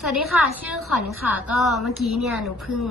สวัสดีค่ะ ชื่อขวัญค่ะ ก็เมื่อกี้เนี่ยหนูเพิ่ง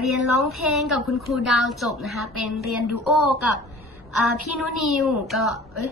เรียนร้องเพลงกับคุณครูดาวจบนะคะ เป็นเรียนดูโอกับพี่นุนิวก็เอ้ย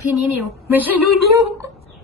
พี่นินิว ไม่ใช่นุนิว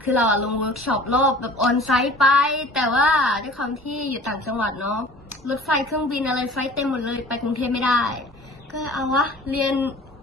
คือเราลงเวิร์กช็อปรอบแบบออนไซต์ไป แต่ว่าด้วยความที่อยู่ต่างจังหวัดเนาะรถไฟเครื่องบินอะไรไฟเต็มหมดเลยไปกรุงเทพไม่ได้ ก็เอาวะเรียน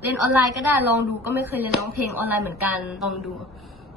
เรียนออนไลน์ก็ได้ลองดูก็ไม่เคยเรียนร้องเพลงออนไลน์เหมือนกันลองดู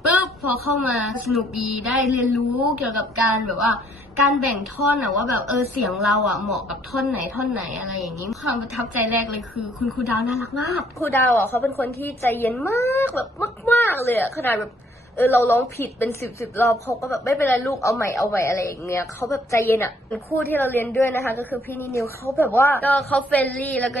ปุ๊บพอเข้ามาสนุกดีได้เรียนรู้เกี่ยวกับการแบบว่า การแบ่งท่อนอะว่าแบบเออเสียงเราอะเหมาะกับท่อนไหนท่อนไหนอะไรอย่างนี้ความประทับใจแรกเลยคือ คุณครูดาวน่ารักมากครูดาวอะเขาเป็นคนที่ใจเย็นมากแบบมากๆเลยอะขนาดแบบ เออเราร้องผิดเป็นสิบสิบรอบเขาก็แบบไม่เป็นไรลูกเอาใหม่เอาใหม่อะไรอย่างเงี้ยเขาแบบใจเย็นอะเป็นคู่ที่เราเรียนด้วยนะคะ ก็คือพี่นินิวเขาแบบว่าก็เขาเฟรนลี่แล้วก็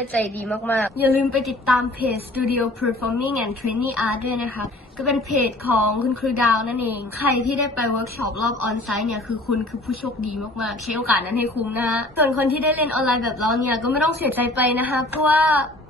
ใจดีมากๆ อย่าลืมไปติดตามเพจ Studio Performing and Training Art ด้วยนะคะ ก็เป็นเพจของคุณครูดาวนั่นเอง ใครที่ได้ไปเวิร์กช็อปรอบออนไซต์เนี่ยคือคุณคือผู้โชคดีมากๆ ใช้โอกาสนั้นให้คุ้มนะคะส่วนคนที่ได้เรียนออนไลน์แบบเราเนี่ยก็ไม่ต้องเสียใจไปนะคะ เพราะว่า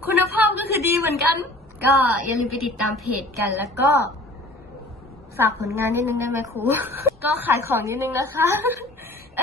คุณภาพก็คือดีเหมือนกัน ก็อย่าลืมไปติดตามเพจกันแล้วก็ ฝากผลงานนิดนึงได้ไหมครู ก็ขายของนิดนึงนะคะ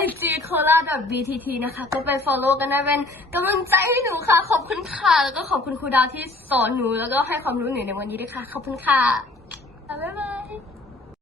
ig c o l a btt นะคะ ก็ไป follow กันได้เป็นกำลังใจให้หนูค่ะ ขอบคุณค่ะ แล้วก็ขอบคุณครูดาวที่สอนหนู แล้วก็ให้ความรู้หนูในวันนี้ด้วยค่ะ ขอบคุณค่ะ